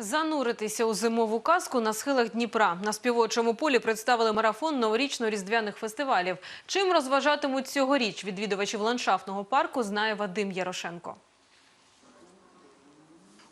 Зануритися у зимову казку на схилах Дніпра. На співочому полі представили марафон новорічно-різдвяних фестивалів. Чим розважатимуть цьогоріч відвідувачів ландшафтного парку, знає Вадим Ярошенко.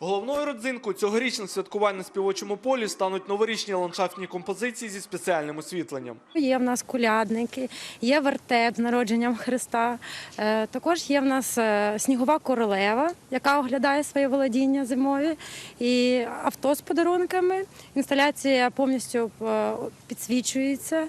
Головною родзинкою цьогорічних святкувань на співочому полі стануть новорічні ландшафтні композиції зі спеціальним освітленням. Є в нас кулядники, є вертеп з народженням Христа. Е, Також є в нас е, снігова королева, яка оглядає своє володіння зимові, і авто з подарунками. Інсталяція повністю е, підсвічується.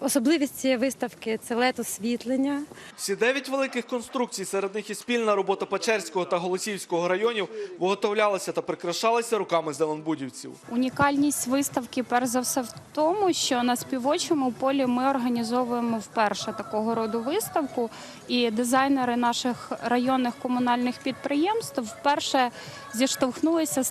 Особливість цієї виставки це лед освітлення. Всі дев'ять великих конструкцій, серед них і спільна робота Печерського та Голосіївського районів, виготовлялися та прикрашалися руками зеленбудівців. Унікальність виставки, перш за все, в тому, що на співочому полі ми організовуємо вперше такого роду виставку, і дизайнери наших районних комунальних підприємств вперше зіштовхнулися з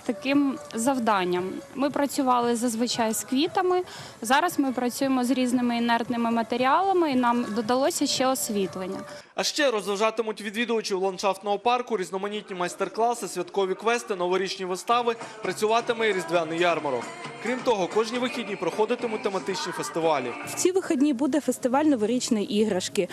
таким завданням. Ми працювали зазвичай з квітами. Зараз ми працюємо з різними інертними матеріалами, і нам додалося ще освітлення. А ще розважатимуть відвідувачів ландшафтного парку різноманітні майстер-класи, святкові квести, новорічні вистави, працюватиме і різдвяний ярмарок. Крім того, кожні вихідні проходитимуть тематичні фестивалі. В ці вихідні буде фестиваль новорічної іграшки.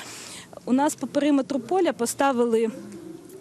У нас по периметру поля поставили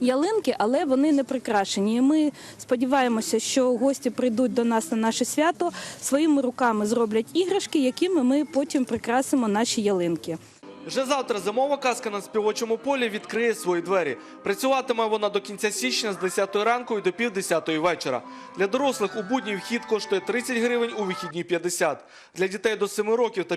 ялинки, але вони не прикрашені. І ми сподіваємося, що гості прийдуть до нас на наше свято, своїми руками зроблять іграшки, якими ми потім прикрасимо наші ялинки. Вже завтра зимова казка на співочому полі відкриє свої двері. Працюватиме вона до кінця січня з 10 ранку і до пів 10 вечора. Для дорослих у будній вхід коштує 30 гривень, у вихідні 50. Для дітей до 7 років та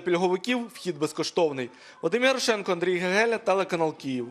пільговиків вхід безкоштовний. Вадим Ярошенко, Андрій Гегеля, телеканал Київ.